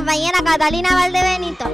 compañera Catalina Valdebenito.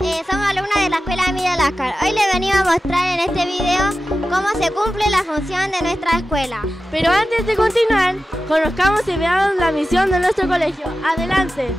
Eh, somos alumnas de la Escuela Miguel Lascar. Hoy les venimos a mostrar en este video cómo se cumple la función de nuestra escuela. Pero antes de continuar, conozcamos y veamos la misión de nuestro colegio. ¡Adelante!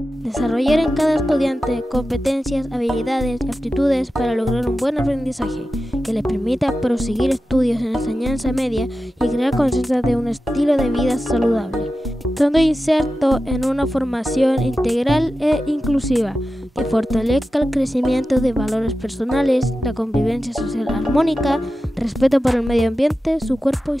Desarrollar en cada estudiante competencias, habilidades y aptitudes para lograr un buen aprendizaje que les permita proseguir estudios en enseñanza media y crear conciencia de un estilo de vida saludable, estando inserto en una formación integral e inclusiva que fortalezca el crecimiento de valores personales, la convivencia social armónica, respeto por el medio ambiente, su cuerpo y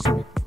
su mente.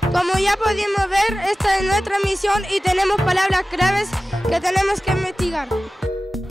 Como ya pudimos ver, esta es nuestra misión y tenemos palabras claves que tenemos que investigar.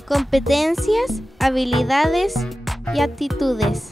Competencias, habilidades y actitudes.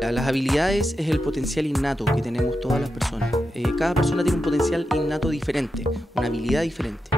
Las habilidades es el potencial innato que tenemos todas las personas. Eh, cada persona tiene un potencial innato diferente, una habilidad diferente.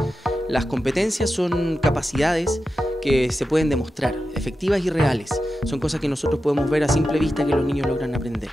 Las competencias son capacidades que se pueden demostrar, efectivas y reales. Son cosas que nosotros podemos ver a simple vista que los niños logran aprender.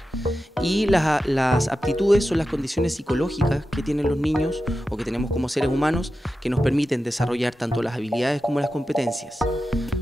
Y las, las, aptitudes son las condiciones psicológicas que tienen los niños o que tenemos como seres humanos que nos permiten desarrollar tanto las habilidades como las competencias.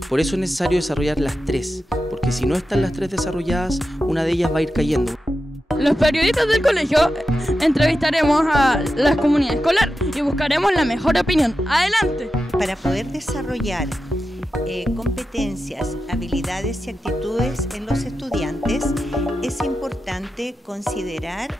Por eso es necesario desarrollar las tres, porque si no están las tres desarrolladas, una de ellas va a ir cayendo. Los periodistas del colegio entrevistaremos a la comunidad escolar y buscaremos la mejor opinión. ¡Adelante! Para poder desarrollar eh, competencias, habilidades y actitudes en los estudiantes, es importante considerar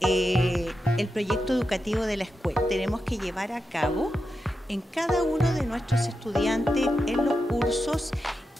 eh, el proyecto educativo de la escuela. Tenemos que llevar a cabo en cada uno de nuestros estudiantes en los cursos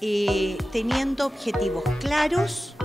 eh, teniendo objetivos claros,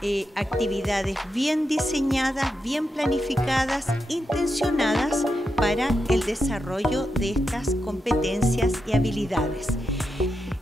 eh, actividades bien diseñadas, bien planificadas, intencionadas para el desarrollo de estas competencias y habilidades.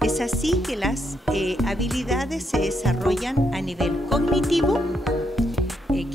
Es así que las eh, habilidades se desarrollan a nivel cognitivo,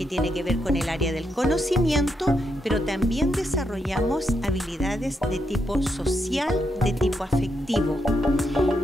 que tiene que ver con el área del conocimiento, pero también desarrollamos habilidades de tipo social, de tipo afectivo.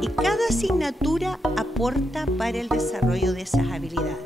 Y cada asignatura aporta para el desarrollo de esas habilidades.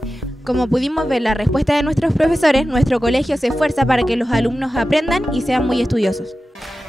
Como pudimos ver la respuesta de nuestros profesores, nuestro colegio se esfuerza para que los alumnos aprendan y sean muy estudiosos.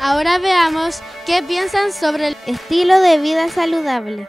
Ahora veamos qué piensan sobre el estilo de vida saludable.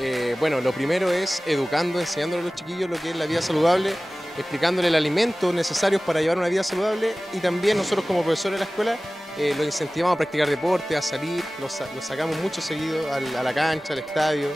Eh, bueno, lo primero es educando, enseñándole a los chiquillos lo que es la vida saludable explicándole el alimento necesarios para llevar una vida saludable y también nosotros como profesores de la escuela eh, los incentivamos a practicar deporte, a salir, los, sacamos mucho seguido a la cancha, al estadio,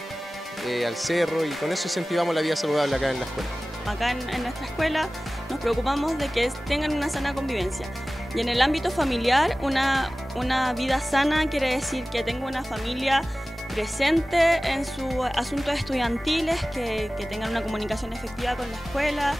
eh, al cerro y con eso incentivamos la vida saludable acá en la escuela. Acá en, nuestra escuela nos preocupamos de que tengan una sana convivencia y en el ámbito familiar una, una vida sana quiere decir que tenga una familia presente en sus asuntos estudiantiles, que, que tengan una comunicación efectiva con la escuela,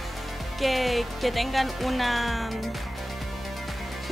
que, tengan una,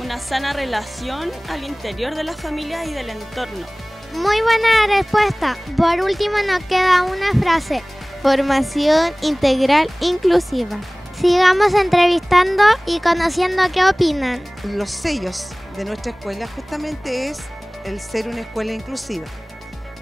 una sana relación al interior de la familia y del entorno. Muy buena respuesta. Por último nos queda una frase. Formación integral inclusiva. Sigamos entrevistando y conociendo qué opinan. Los sellos de nuestra escuela justamente es el ser una escuela inclusiva.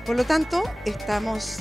Por lo tanto, estamos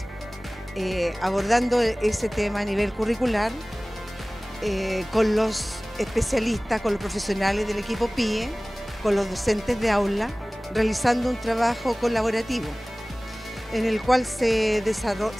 eh, abordando ese tema a nivel curricular eh, con los especialistas, con los profesionales del equipo PIE, con los docentes de aula, realizando un trabajo colaborativo en el cual se,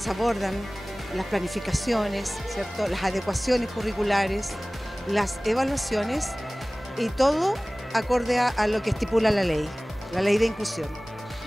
abordan las planificaciones, ¿cierto? las adecuaciones curriculares, las evaluaciones y todo acorde a, lo que estipula la ley, la ley de inclusión.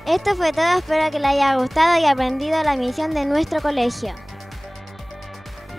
Esto fue todo, espero que les haya gustado y aprendido la misión de nuestro colegio.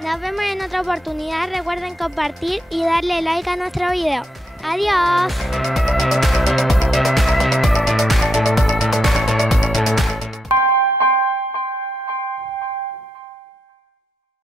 Nos vemos en otra oportunidad. Recuerden compartir y darle like a nuestro video. Adiós.